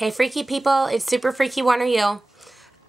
Hey freaky people, it's Super Freaky One or You.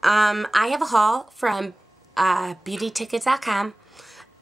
Um, I have a haul from uh, beautytickets.com.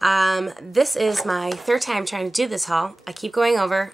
Um, this is my third time trying to do this haul. I keep going over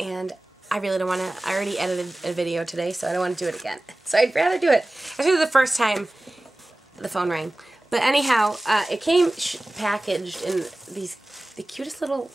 and I really don't want to, I already edited a video today so I don't want to do it again. So I'd rather do it. Actually the first time the phone rang. But anyhow, uh, it came packaged in these, the cutest little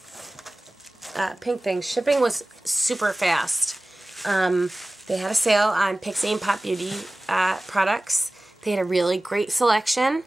uh, pink things. Shipping was super fast. Um, they had a sale on Pixi and Pop Beauty uh, products. They had a really great selection.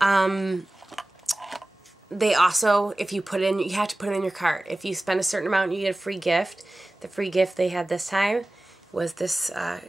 Um, they also, if you put in, you have to put it in your cart. If you spend a certain amount, you get a free gift. The free gift they had this time was this uh,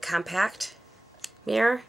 compact mirror.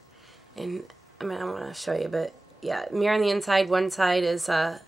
And, I mean, I want to show you, but yeah, mirror on the inside. One side is uh,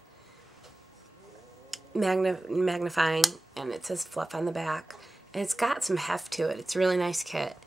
magna magnifying, and it says fluff on the back. It's got some heft to it. It's a really nice kit.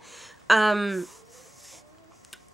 Um,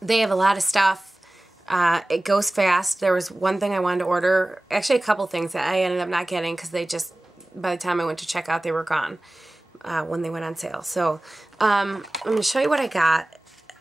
they have a lot of stuff. Uh, it goes fast. There was one thing I wanted to order. Actually, a couple things that I ended up not getting because they just, by the time I went to check out, they were gone uh, when they went on sale. So um, I'm going to show you what I got.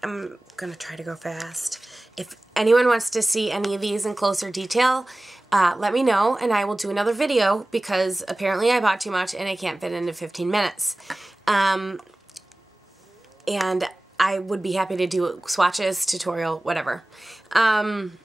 I'm going to try to go fast. If anyone wants to see any of these in closer detail, uh, let me know and I will do another video because apparently I bought too much and I can't fit into 15 minutes. Um, and I would be happy to do swatches, tutorial, whatever. Um,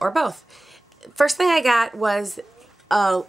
or both. First thing I got was a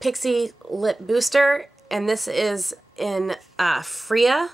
Pixi Lip Booster and this is in uh, Freya.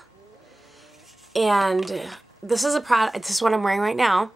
And this is a product, this is what I'm wearing right now.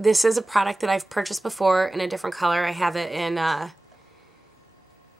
This is a product that I've purchased before in a different color. I have it in uh,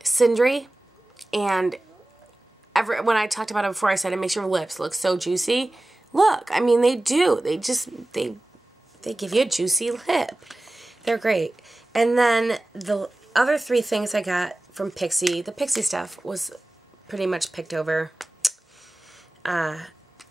Cindry. And every, when I talked about it before, I said it makes your lips look so juicy. Look, I mean, they do. They just, they, they give you a juicy lip. They're great. And then the other three things I got from Pixi, the Pixi stuff was pretty much picked over. Uh,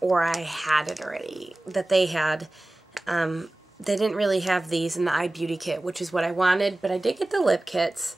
or I had it already that they had. Um, they didn't really have these in the eye beauty kit, which is what I wanted, but I did get the lip kits.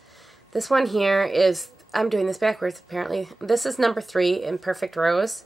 This one here is, I'm doing this backwards apparently. This is number three in Perfect Rose.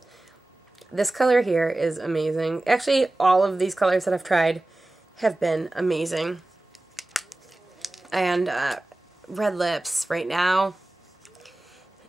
This color here is amazing. Actually, all of these colors that I've tried have been amazing. And uh, red lips right now,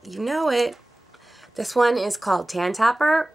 you know it. This one is called Tan Topper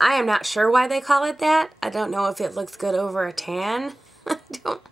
I am not sure why they call it that. I don't know if it looks good over a tan. I don't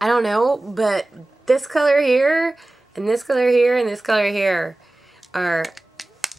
I don't know, but this color here and this color here and this color here are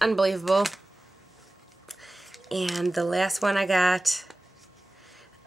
unbelievable. And the last one I got,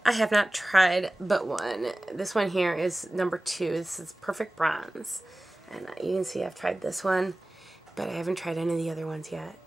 I have not tried but one. This one here is number two. This is Perfect Bronze. And you can see I've tried this one, but I haven't tried any of the other ones yet.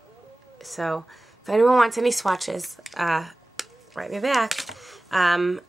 So, if anyone wants any swatches, uh, write me back. Um,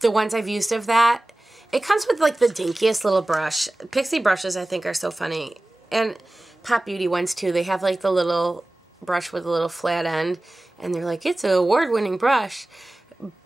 the ones I've used of that, it comes with like the dinkiest little brush. Pixi brushes I think are so funny. And Pop Beauty ones too. They have like the little brush with a little flat end. And they're like, it's an award-winning brush.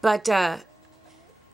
But uh,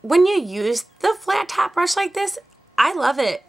when you use the flat top brush like this, I love it.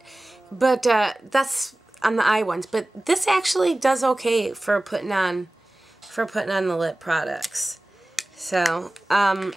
But uh, that's on the eye ones. But this actually does okay for putting on for putting on the lip products. So, um,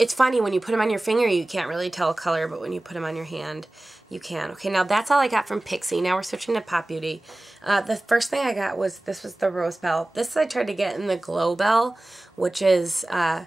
it's funny when you put them on your finger you can't really tell color but when you put them on your hand you can. Okay now that's all I got from Pixi. now we're switching to Pop Beauty. Uh, the first thing I got was this was the Rose Belle. This I tried to get in the Glow Belle which is uh,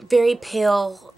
very pale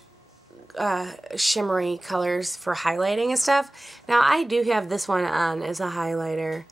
uh, shimmery colors for highlighting and stuff. Now I do have this one on as a highlighter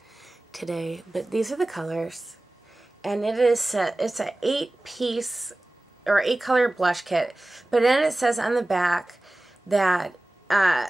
today but these are the colors. And it is a, it's an eight piece or eight color blush kit but then it says on the back that uh,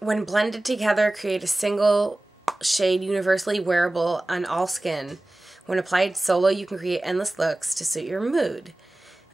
when blended together create a single shade universally wearable on all skin. When applied solo you can create endless looks to suit your mood.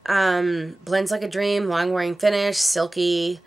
Um, blends like a dream long wearing finish silky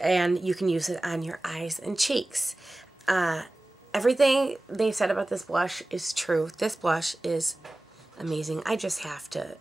and you can use it on your eyes and cheeks. Uh, everything they said about this blush is true. This blush is amazing. I just have to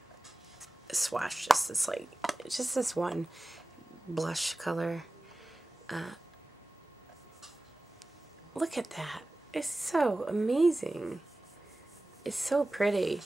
swatch just this like just this one blush color. Uh, look at that. It's so amazing. It's so pretty.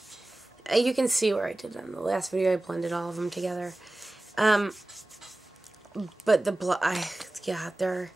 Uh, you can see where I did it in the last video. I blended all of them together. Um, but the blush, yeah, they're,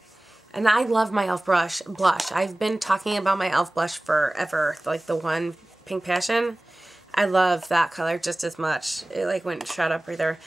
and I love my e.l.f. brush, blush. I've been talking about my e.l.f. blush forever, like the one Pink Passion. I love that color just as much. It like went shut up right there.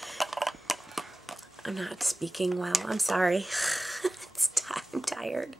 I'm not speaking well. I'm sorry. it's I'm tired.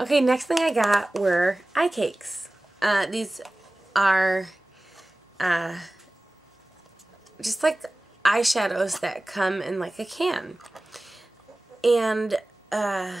Okay, next thing I got were eye cakes. Uh, these are uh, just like eyeshadows that come in like a can. And uh,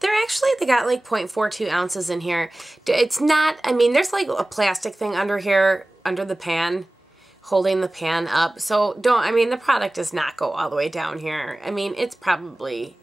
they're actually, they got like 0.42 ounces in here. It's not, I mean, there's like a plastic thing under here, under the pan, holding the pan up. So don't, I mean, the product does not go all the way down here. I mean, it's probably,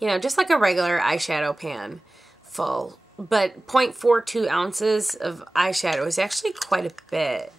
you know, just like a regular eyeshadow pan full. But 0.42 ounces of eyeshadow is actually quite a bit.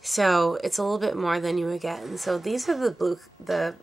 So it's a little bit more than you would get. And so these are the blue, the,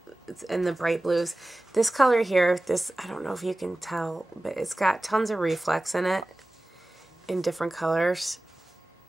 and the bright blues. This color here, this, I don't know if you can tell, but it's got tons of reflex in it in different colors.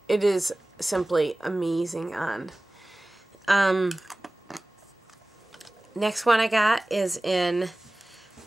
It is simply amazing on. Um, next one I got is in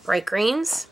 bright greens.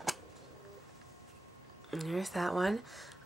There's that one.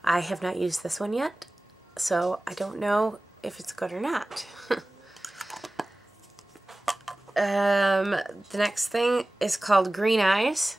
I have not used this one yet, so I don't know if it's good or not. um, the next thing is called Green Eyes.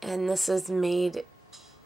And this is made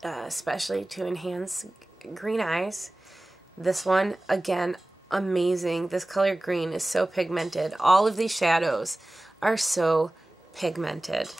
uh, especially to enhance green eyes. This one, again, amazing. This color green is so pigmented. All of these shadows are so pigmented.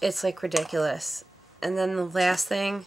It's like ridiculous. And then the last thing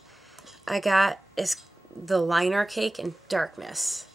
I got is the liner cake in darkness.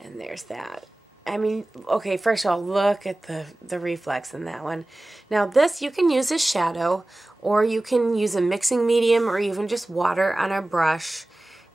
And there's that. I mean, okay, first of all, look at the, the reflex in that one. Now this you can use as shadow or you can use a mixing medium or even just water on a brush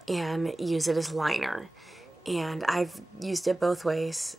and use it as liner. And I've used it both ways.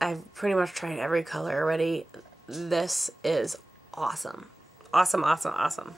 I've pretty much tried every color already. This is awesome. Awesome, awesome, awesome.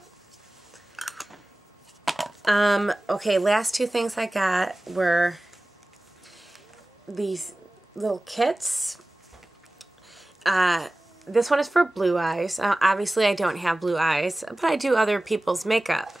Um, okay, last two things I got were these little kits. Uh, this one is for blue eyes. Uh, obviously, I don't have blue eyes, but I do other people's makeup.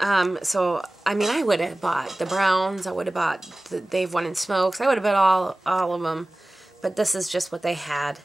Um, so, I mean, I would have bought the browns. I would have bought the They've Won in Smokes. I would have bought all, all of them. But this is just what they had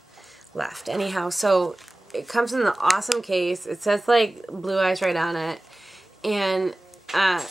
left. Anyhow, so it comes in the awesome case. It says, like, blue eyes right on it. And uh,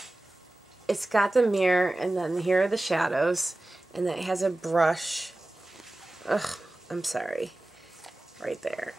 it's got the mirror, and then here are the shadows and then it has a brush. Ugh, I'm sorry. Right there.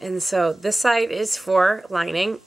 And so this side is for lining,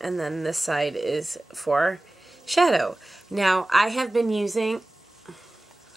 and then this side is for shadow. Now, I have been using, I'm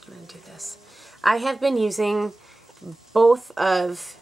going to do this. I have been using both of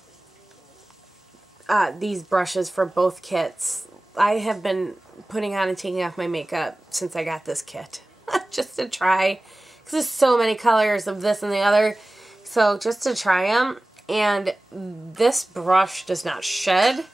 uh, these brushes for both kits. I have been putting on and taking off my makeup since I got this kit. Just to try because there's so many colors of this and the other. So just to try them. And this brush does not shed.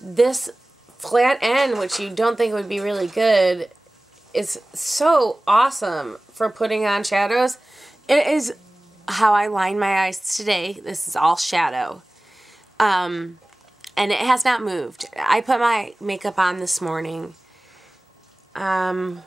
This flat end, which you don't think would be really good, is so awesome for putting on shadows. It is how I line my eyes today. This is all shadow. Um, and it has not moved. I put my makeup on this morning. Um,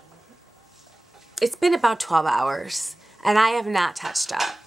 it's been about 12 hours and I have not touched up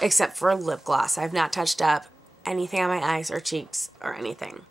except for lip gloss. I've not touched up anything on my eyes or cheeks or anything.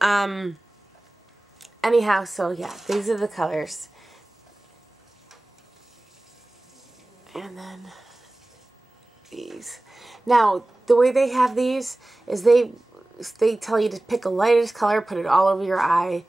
Um, anyhow, so yeah, these are the colors. And then these. Now, the way they have these is they they tell you to pick a lightest color, put it all over your eye,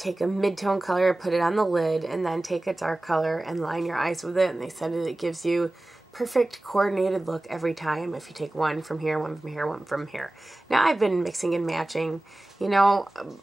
take a mid-tone color, put it on the lid, and then take a dark color and line your eyes with it. And they said that it gives you perfect coordinated look every time if you take one from here, one from here, one from here. Now I've been mixing and matching, you know, um,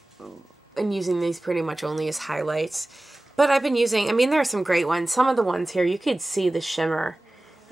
and using these pretty much only as highlights. But I've been using, I mean, there are some great ones. Some of the ones here, you could see the shimmer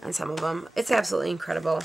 on some of them. It's absolutely incredible.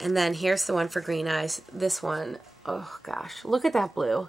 And then here's the one for green eyes. This one, oh gosh, look at that blue.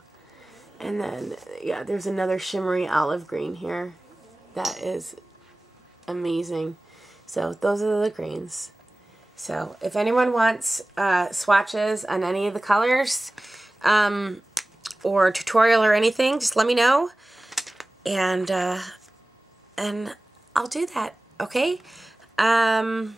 And then, yeah, there's another shimmery olive green here. That is amazing. So those are the greens. So if anyone wants uh, swatches on any of the colors um, or tutorial or anything, just let me know. And, uh, and I'll do that, okay? Um,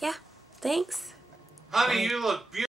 yeah, thanks. Honey, you look beautiful.